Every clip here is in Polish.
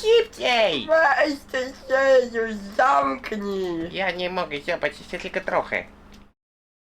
szybciej! Weź ty się już zamknij! Ja nie mogę, zobacz, jeszcze tylko trochę.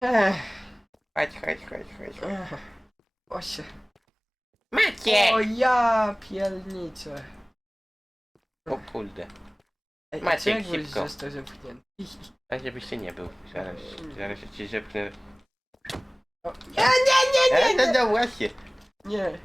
Ech, Chodź, chodź, chodź, chodź. ech. Osie. Macie! O ja pierniczę. O kurde. Ej, Maciek, jak byś szybko. został zamknięty? A żebyś ty nie był. Zaraz, zaraz ja ci zepnę. O, Nie, nie, nie, E, nie, no, nie! no właśnie. Nie.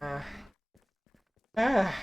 Ech. Ech.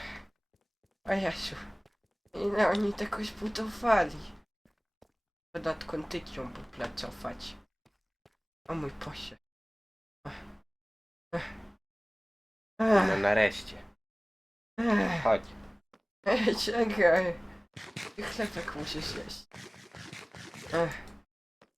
A Jasiu. Ile oni tego zbudowali? To nad kontykią poplacować. O mój posie. Ech. Ech. No nareszcie. Ech. Chodź. Ej, czekaj. Ty chlebek musisz jeść. Ech.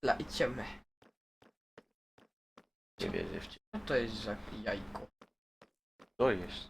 Dla idziemy. Nie wierzę w ciebie. Co to jest za jajko? To jest.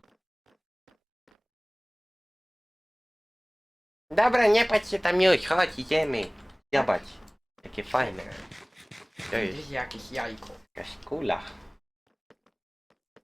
Dobra, nie patrz się tam już, chodź, idziemy. Zobacz. Jakie fajne. To jest jakieś jajko. jakaś kula.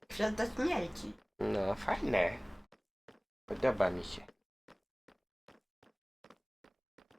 Gwiazda śmierci. No, fajne. Podoba mi się.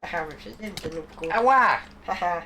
Aha, wyprzedzęcie nubku. Ała! Haha.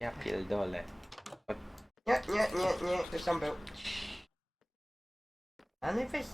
Ja pierdolę. Nie, nie, nie, nie, już tam był. Weź.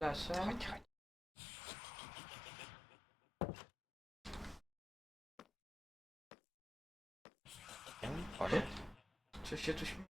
Przepraszam. Chodź, chodź. Ja mi powiem. Co się tu śmie...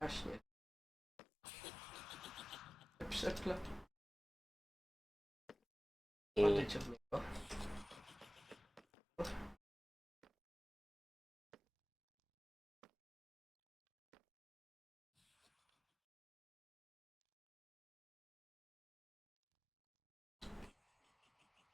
Właśnie. Przeple... I Odejdź od niego.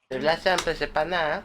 Przepraszam, proszę pana.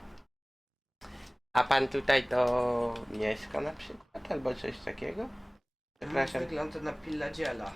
A pan tutaj to mieszka na przykład, albo coś takiego? Przepraszam. Wygląda na pilladziela.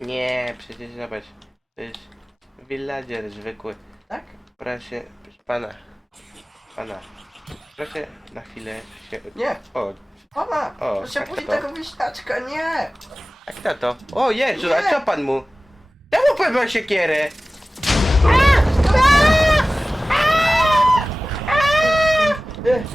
Nie, przecież zobacz. To jest villager zwykły. Tak? Proszę, proszę pana. Pana. Proszę na chwilę się... Nie! O, Pana! O, proszę tak pójść to. tego wyśnaczka, nie! a kto to? O Jezu, Nie. a co pan mu? Czemu pan ma siekierę?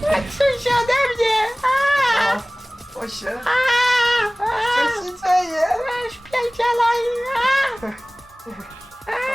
Odsuń się ode mnie! O, Osie! Co się dzieje? Śpierdzielaj!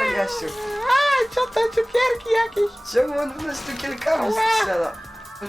O Jasiu! Co to cukierki jakieś? Czemu on w nas tu kilkami strzela?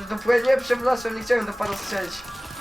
Dopłynę, nie, przepraszam, nie chciałem do pana strzelić.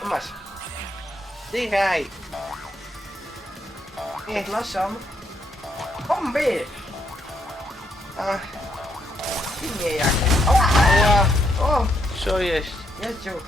O, masz. Dychaj! Przepraszam. Bomby! Ach, I nie jak. Ała! ała, O! co jest? Jezu!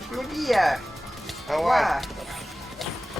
Już mnie bije! Ała, Ała!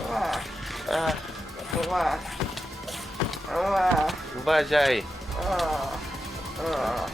Ała! ach, Ała! Ała! uważaj. Ała! Ała!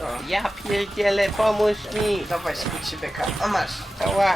O, Ja pierdzielę, pomóż mi! Dawaj, skutczybyka. A masz! Ała!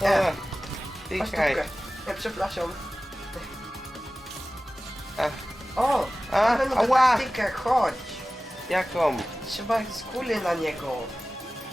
Nie. O, Masz tubkę. Nie, przepraszam. O! A, mamy ała. taktykę, chodź! jaką? Trzeba z kuli na niego.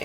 E,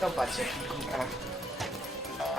Zobacz jaki A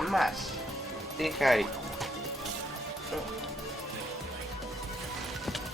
masz. dychaj.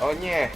O nie!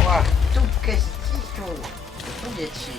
Ała, Tubkę z citu. Mówię ci.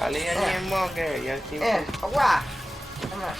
ale ja nie mogę, ja nie E, ała! A masz.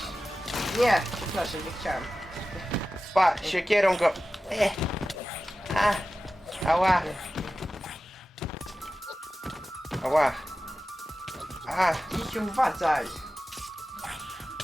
Nie, przepraszam, nie chciałem. Pa, siekierą go. E. A. Ała. Ała. A. Dziś uważaj.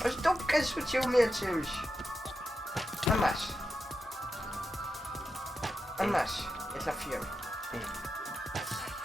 Aż tubkę rzucił mnie czymś. A masz. A masz. Nie trafiłem.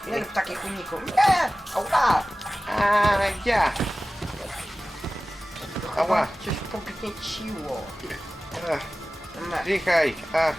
Nie rób takich uników. Nie! Ała! A, ja. Ała. Coś pognieciło. A, Masz, Dychaj. A.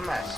masz.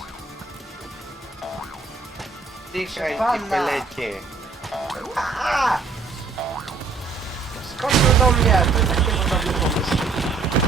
Dychaj, ty Pana. pelecie. Skoczył do mnie! To jest taki podobny pomysł.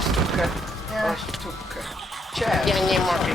Sztukę. Nie, sztukę. Cześć. Ja nie mogę.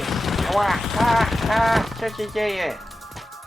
Ała, a, a, co się dzieje?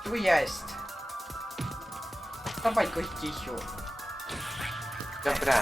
Tu jest. Dawaj gościsiu. Dobra.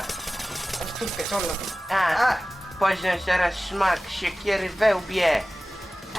A sztukę, co on robi? A, A! poznasz zaraz smak siekiery we łbie.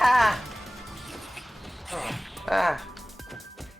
A, O, a.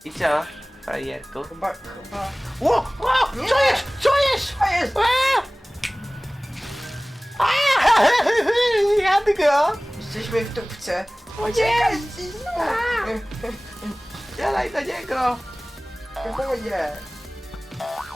I co, frajerku? chyba, chyba... Ło, ło, Nie. co jest, co jest? A jest! A! A! Jadł go! Jesteśmy w dupce. O nie! Strzelaj do niego! Boję!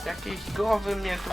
Jakieś głowy mnie tu...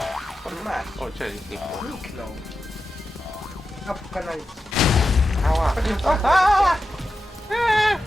Masz. O, cześć, zniknął. Zniknął. Kapka na nic. Ała. Aha! Eee!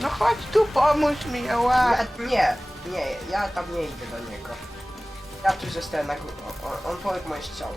No chodź tu, pomóż mi, ała! Ja, nie, nie, ja tam nie idę do niego. Ja tu zostałem na górze. On, on poległ moje strzały.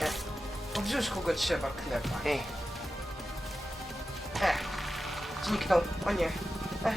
Nie. Po brzuszku go trzeba klepać. Ej, Eh. Zniknął. O nie. Eh.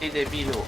ty debilu.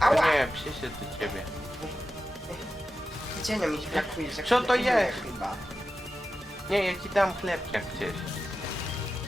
O Ała! nie, przyszedł do ciebie. Jedzenia mi brakuje. Co to jest? Chyba. Nie, ja ci dam chleb jak chcesz.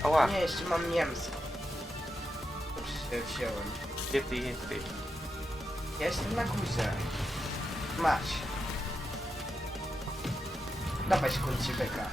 Ała, Nie, jeszcze mam mięsko. Już sobie wziąłem. gdzie ty jesteś? Ja jestem na górze. Masz. Dawaj skurczybyka.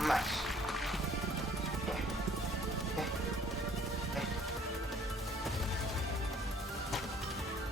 Masz.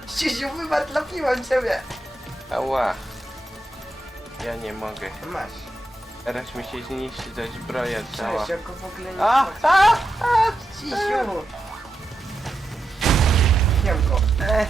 Ścisiu, wybacz, trafiłem ciebie. Ała. Ja nie mogę. Masz. Teraz mi się zniszczy ta zbroja cała. Cześć, ja go w ogóle nie A, a, a! Ścisiu. Jem go. E,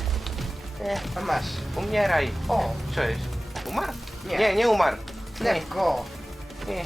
e, A masz. umieraj. O, jest? Umarł? Nie. Nie, nie umarł. Nie, go. nie.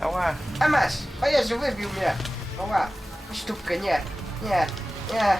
Ała. A masz! O Jezu, wybił mnie! Oła! Sztupkę, nie! Nie! Nie!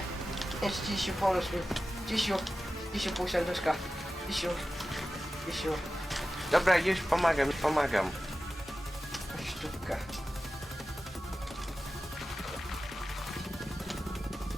Nie, Dzisiu, pomóż mi! Dzisiu! Dzisiu, pół serduszka! Dzisiu! Dzisiu! Dobra, już pomagam, pomagam. Sztupka!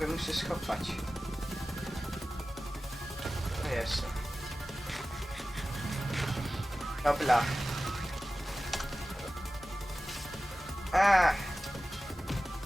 Ja muszę schopać. No jest. Dobra. A!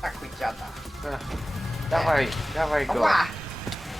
Takuj dziada. Ach, Dawaj, dawaj go. Ała!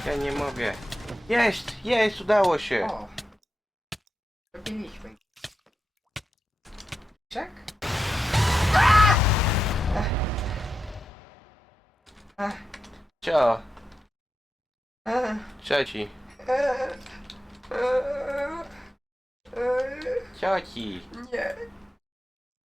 Ja nie mogę. Jest, jest, udało się. O! Czek? Co? Co ci? Co ci? Nie.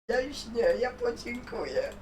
Ja już nie, ja podziękuję.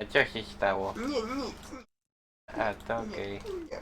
A co się stało? Nie, nic, A, to okej. nie.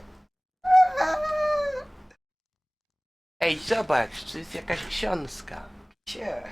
Ej, zobacz, to jest jakaś książka. Cie.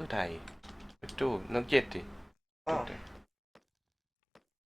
Tutaj. Tu, no gdzie ty? O, Tutaj.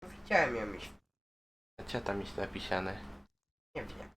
widziałem ją już. A co tam jest napisane? Nie wiem.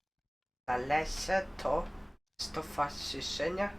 Zalesze to stowarzyszenia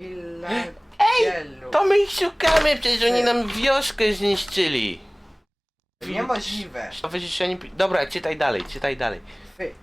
dla wielu. To my ich szukamy, przecież oni nam wioskę zniszczyli. Niemożliwe. Stowarzyszenie... Dobra, czytaj dalej, czytaj dalej. Wy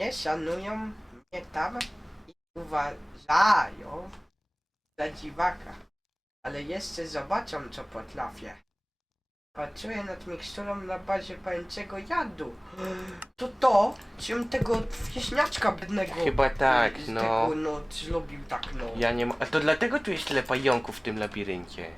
nie szanują mnie tam i uważają za dziwaka. Ale jeszcze zobaczą, co potrafię. Pracuję nad miksturą na bazie pajęczego jadu. To to, czym tego wieśniaczka bydnego... Chyba tak, z no. Tego, no, zrobił tak, no. Ja nie ma... A to dlatego tu jest tyle pająków w tym labiryncie.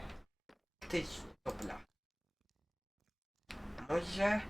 Ty, dobra. Może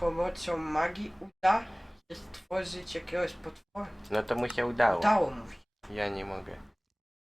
pomocą magii uda się stworzyć jakiegoś potwora? No to mu się udało. Udało mu się. Ja nie mogę.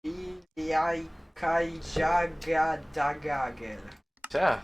Iliajkaj Jagadagagel. Co?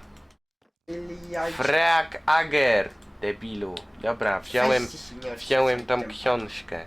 Iliaj... Freak Ager, debilu. Dobra, wziąłem, Weźcie się nie wziąłem tą książkę.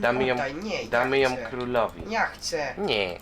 Damy ją- oddaj, nie, Damy ją chcę. królowi. Ja chcę. Nie,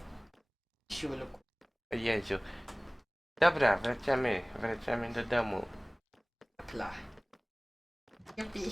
Siulku. Jezu. Dobra, wracamy, wracamy do domu. Pla. Jupi.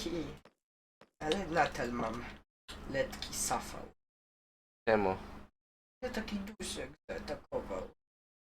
Ale nadal mam letki safał. Czemu? Taki duży zaatakował.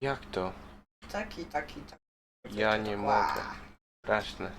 Jak to? Taki, taki, taki. Ja nie Ła. mogę. Straszne.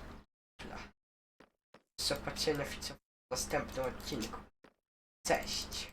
Do zobaczenia w następnym odcinku. Cześć.